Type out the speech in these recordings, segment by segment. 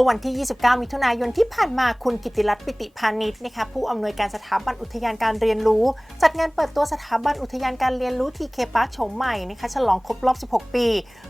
มื่อวันที่ 29 มิถุนายนที่ผ่านมาคุณกิติรัตน์ปิติพานิชนะคะผู้อำนวยการสถาบันอุทยานการเรียนรู้ จัดงานเปิดตัวสถาบันอุทยานการเรียนรู้ทีเคปาร์คโฉมใหม่นะคะฉลองครบรอบ 16 ปี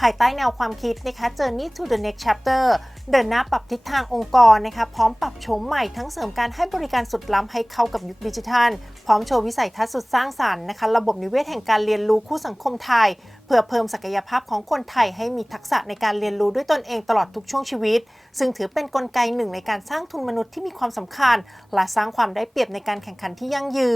ภายใต้แนวความคิดนะคะ Journey to the next chapter เดินหน้าปรับทิศทางองค์กรนะคะพร้อมปรับโฉมใหม่ทั้งเสริมการให้บริการสุดล้ำให้เข้ากับยุคดิจิทัล พร้อมโชว์วิสัยทัศน์สุดสร้างสรรค์นะคะระบบนิเวศแห่งการเรียนรู้คู่สังคมไทย เพื่อเพิ่มศักยภาพของคนไทยให้มีทักษะในการเรียนรู้ด้วยตนเองตลอดทุกช่วงชีวิต ซึ่งถือเป็นนกลไกหนึ่งในการสร้างทุนมนุษย์ที่มีความสำคัญ และสร้างความได้เปรียบในการแข่งขันที่ยั่งยื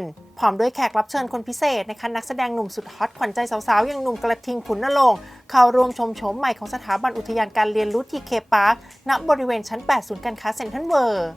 น พร้อมด้วยแขกรับเชิญคนพิเศษนะคะนักแสดงหนุ่มสุดฮอตขวัญใจสาวๆ อย่างหนุ่มกระทิงขุนนรงค์เข้าร่วมชมโฉมใหม่ของสถาบันอุทยานการเรียนรู้ทีเคพาร์คณบริเวณชั้น 8 ศูนย์การค้าเซ็นทรัลเวิร์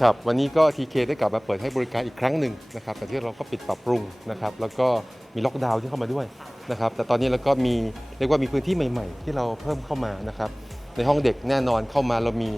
ครับวันนี้ก็ TK ได้กลับมาเปิดให้บริการอีกครั้งหนึ่งนะครับแต่ที่เราก็ปิดปรับปรุงนะครับแล้วก็มีล็อกดาวน์ที่เข้ามาด้วยนะครับแต่ตอนนี้เราก็มีเรียกว่ามีพื้นที่ใหม่ๆ ที่เราเพิ่มเข้ามานะครับในห้องเด็กแน่นอนเข้ามาเรามี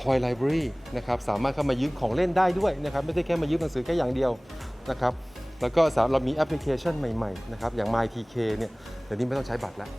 Toy Library นะครับสามารถเข้ามายืมของเล่นได้ด้วยนะครับไม่ใช่แค่มายืมหนังสือแค่อย่างเดียว นะครับแล้วก็สามเรามีแอปพลิเคชันใหม่ๆนะครับอย่าง MyTK เนี่ยเดี๋ยวนี้ไม่ต้องใช้บัตรแล้ว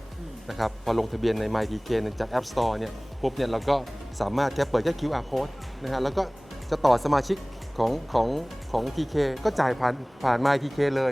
นะครับพอลงทะเบียนใน MyTK เนี่ยจาก App Store เนี่ยปุ๊บเนี่ยเราก็สามารถแค่เปิดแค่ QR code นะฮะแล้วก็จะต่อสมาชิกของของของ TK ก็จ่ายผ่านผ่าน MyTK เลย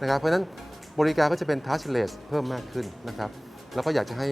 นะครับเพราะฉะนั้นบริการก็จะเป็น touchless เพิ่มมากขึ้นนะครับแล้วก็อยากจะให้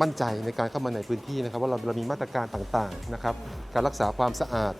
มั่นใจในการเข้ามาในพื้นที่นะครับว่าเราเรามีมาตรการต่างๆนะครับการรักษาความสะอาด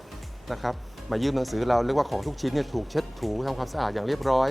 นะครับ มายืมหนังสือเราเรียกว่าของทุกชิ้นเนี่ยถูกเช็ดถูทำความสะอาดอย่างเรียบร้อย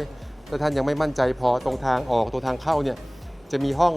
ถ้าท่านยังไม่มั่นใจพอตรงทางออกตรงทางเข้าเนี่ยจะมีห้อง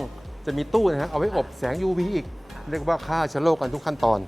จะมีตู้นะฮะเอาไว้อบแสง UV อีก เรียกว่าฆ่าเชื้อโรคกันทุกขั้นตอน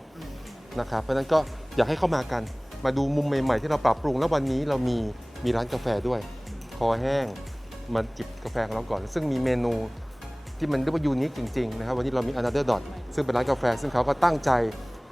นะครับเพราะฉะนั้นก็อยากให้เข้ามากัน มาดูมุมใหม่ๆที่เราปรับปรุงแล้ววันนี้เรามีมีร้านกาแฟด้วย คอแห้งมาจิบกาแฟของเราก่อน ซึ่งมีเมนูที่มันเรียกว่ายูนิคจริงๆนะครับวันนี้เรามี Another Dot ซึ่งเป็นร้านกาแฟ ซึ่งเขาก็ตั้งใจ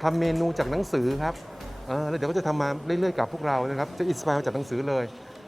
ทำเมนูจากหนังสือครับ เออแล้วเดี๋ยวก็จะทำมาเรื่อยๆกับพวกเรานะครับจะอินสปายมาจากหนังสือเลย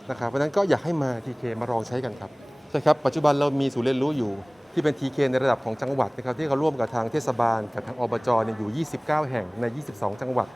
นะครับเพราะฉะนั้นก็อยากให้มาทีเคมาลองใช้กันครับใช่ครับปัจจุบันเรามีศูนย์เรียนรู้อยู่ที่เป็น TK ในระดับของจังหวัดนะครับที่เขาร่วมกับทางเทศบาลกับทางอบจเนี่ยอยู่ 29 แห่งใน 22 จังหวัด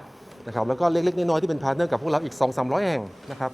นะครับแล้วก็เล็กๆน้อยๆที่เป็นพาร์ทเนอร์กับพวกเราอีก 2-300 แห่งนะครับ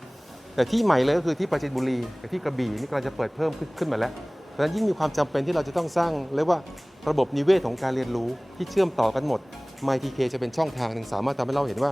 แต่ที่ใหม่เลยก็คือที่ปราจีนบุรีกับที่กระบี่นี่กำลังจะเปิดเพิ่มขึ้นมาแล้วเพราะฉะนั้นยิ่งมีความจำเป็นที่เราจะต้องสร้างเรียกว่าระบบนิเวศของการเรียนรู้ที่เชื่อมต่อกันหมด MyTK จะเป็นช่องทางหนึ่งสามารถทำให้เราเห็นว่า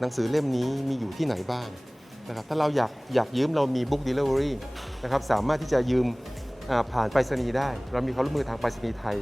หนังสือเล่มนี้มีอยู่ที่ไหนบ้างนะครับถ้าเราอยากอยากยืมเรามี Book Delivery นะครับสามารถที่จะยืมผ่านไปรษณีย์ได้ เรามีความร่วมมือทางไปรษณีย์ไทย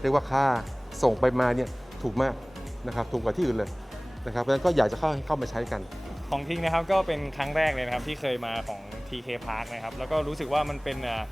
เรียกว่าค่าส่งไปมาเนี่ยถูกมากนะครับถูกกว่าที่อื่นเลยนะครับเพราะฉะนั้นก็อยากจะเข้าเข้ามาใช้กัน ของทิ้งนะครับก็เป็นครั้งแรกเลยนะครับที่เคยมาของ TK Park นะครับแล้วก็รู้สึกว่ามันเป็นอ่า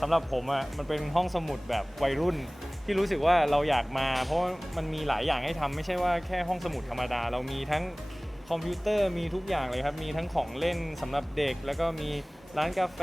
สำหรับผมอะมันเป็นห้องสมุดแบบวัยรุ่นที่รู้สึกว่าเราอยากมา เพราะมันมีหลายอย่างให้ทำไม่ใช่ว่าแค่ห้องสมุดธรรมดา เรามีทั้ง คอมพิวเตอร์มีทุกอย่างเลยครับ มีทั้งของเล่นสำหรับเด็ก แล้วก็มีร้านกาแฟ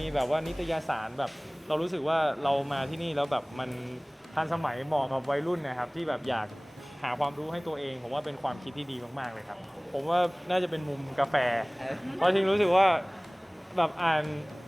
มีแบบว่านิตยสารแบบ เรารู้สึกว่าเรามาที่นี่แล้วแบบมันทันสมัยเหมาะกับวัยรุ่นนะครับ ที่แบบอยากหาความรู้ให้ตัวเอง ผมว่าเป็นความคิดที่ดีมากๆเลยครับ ผมว่าน่าจะเป็นมุมกาแฟ เพราะทิ้งรู้สึกว่าแบบอ่าน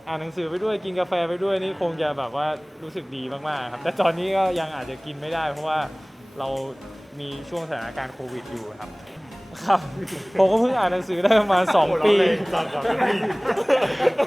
อ่านหนังสือไปด้วยกินกาแฟไปด้วยนี่คงจะแบบว่ารู้สึกดีมากๆครับแต่ตอนนี้ก็ยังอาจจะกินไม่ได้ เพราะว่าเรามีช่วงสถานการณ์โควิดอยู่ครับ ครับ ผมก็เพิ่งอ่านหนังสือได้ประมาณ 2 ปี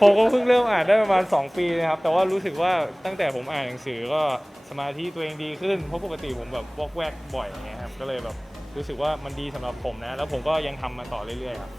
ผมก็เพิ่งเริ่มอ่านได้ประมาณ 2 ปีนะครับ แต่ว่ารู้สึกว่าตั้งแต่ผมอ่านหนังสือก็สมาธิตัวเองดีขึ้น เพราะปกติผมแบบวอกแวกบ่อยอย่างเงี้ยครับ ก็เลยแบบรู้สึกว่ามันดีสำหรับผมนะ แล้วผมก็ยังทำมาต่อเรื่อยๆครับ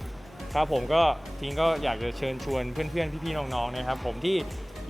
ครับผมก็ทิ้งก็อยากจะเชิญชวนเพื่อนๆ พี่ๆ น้องๆ นะครับ ผมที่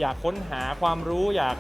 อยากค้นหาความรู้อยาก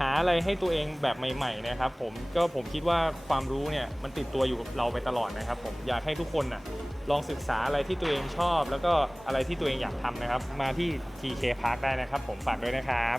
หาอะไรให้ตัวเองแบบใหม่ๆนะครับผมก็ผมคิดว่าความรู้เนี่ยมันติดตัวอยู่กับเราไปตลอดนะครับผมอยากให้ทุกคนน่ะลองศึกษาอะไรที่ตัวเองชอบ แล้วก็อะไรที่ตัวเองอยากทำนะครับ มาที่ TK Park ได้นะครับ ผมฝากด้วยนะครับ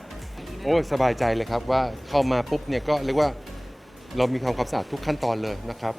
โอ้ยสบายใจเลยครับว่าเข้ามาปุ๊บเนี่ยก็เรียกว่าเรามีความความสะอาดทุกขั้นตอนเลยนะครับ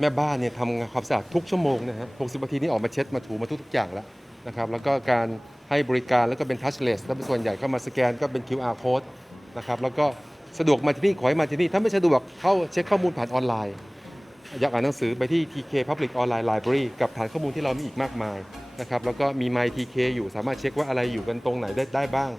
แม่บ้านเนี่ยทำงานความสะอาดทุกชั่วโมงนะฮะ60นาทีนี่ออกมาเช็ดมาถูมาทุกทุกๆอย่างแล้วนะครับ แล้วก็การให้บริการแล้วก็เป็น touchless แล้วส่วนใหญ่เข้ามาสแกนก็เป็น QR code นะครับแล้วก็สะดวกมาที่นี่ขอให้มาที่นี่ถ้าไม่สะดวกเข้าเช็คข้อมูลผ่านออนไลน์ อยากอ่านหนังสือไปที่ TK Public Online Library กับฐานข้อมูลที่เรามีอีกมากมายนะครับแล้วก็มี My TK อยู่สามารถเช็คว่าอะไรอยู่กันตรงไหนได้ได้บ้าง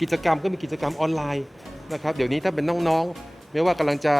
กิจกรรมก็มีกิจกรรมออนไลน์นะครับเดี๋ยวนี้ถ้าเป็นน้องๆ ไม่ว่ากำลังจะ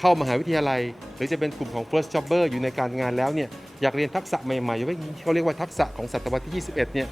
เข้ามหาวิทยาลัย หรือจะเป็นกลุ่มของ first jobber อยู่ในการงานแล้วเนี่ยอยากเรียนทักษะใหม่ๆว่าเขาเรียกว่าทักษะของศตวรรษที่ 21เนี่ย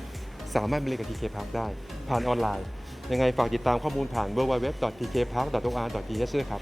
สามารถมาเรียนกับ TK Park ได้ผ่านออนไลน์ ยังไงฝากติดตามข้อมูลผ่าน www.tkpark.or.th ด้วยครับ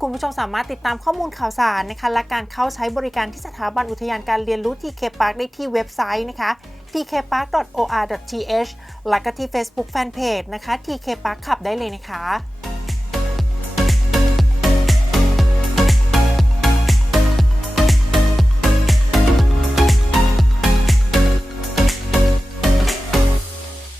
คุณผู้ชมสามารถติดตามข้อมูลข่าวสารนะคะและการเข้าใช้บริการที่สถาบันอุทยานการเรียนรู้ TK Park ได้ที่เว็บไซต์นะคะ tkpark.or.th และก็ที่ Facebook Fanpage นะคะ TK Park ขับได้เลยนะคะ